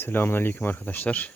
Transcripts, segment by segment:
Selamünaleyküm arkadaşlar.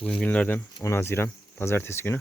Bugün günlerden 10 Haziran Pazartesi günü.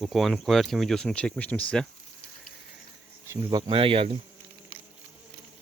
Bu kovanı koyarken videosunu çekmiştim size. Şimdi bakmaya geldim.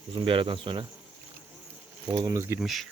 Uzun bir aradan sonra. Oğlumuz girmiş.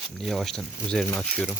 Şimdi yavaştan üzerini açıyorum.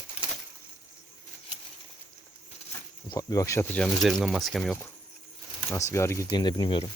Ufak bir bakış atacağım. Üzerimde maskem yok. Nasıl bir arı girdiğini de bilmiyorum.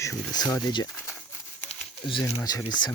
Şöyle sadece üzerini açabilsem.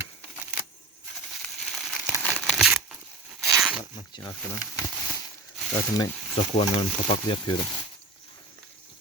Bakmak için arkadan. Zaten ben tuzak kovanlarını topaklı yapıyorum.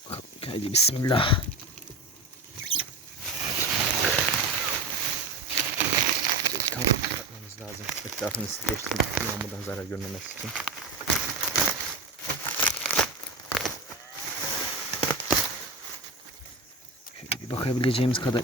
Bakalım, Haydi bismillah. Tamam lazım. Etrafını streçlemek yağmurdan zarar görmemesi için. Bir bakabileceğimiz kadar.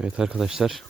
Evet arkadaşlar.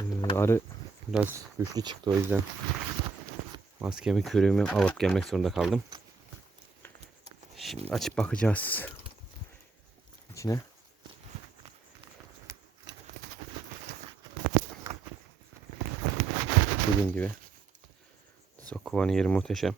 Ee, arı biraz güçlü çıktı o yüzden maskemi körüğümü alıp gelmek zorunda kaldım. Şimdi açıp bakacağız içine. Dediğim gibi Sokovanın yeri muhteşem.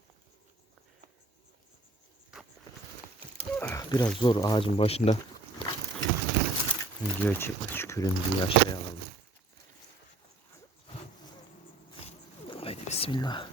Biraz zor ağacın başında. Video çekmek şu körümüzü bir aşağıya alalım. Haydi bismillah.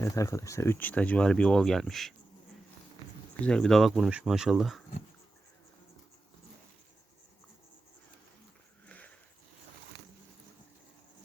Evet arkadaşlar 3 çıta civarı bir oğul gelmiş. Güzel bir dalak vurmuş maşallah.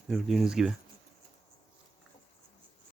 Gördüğünüz gibi.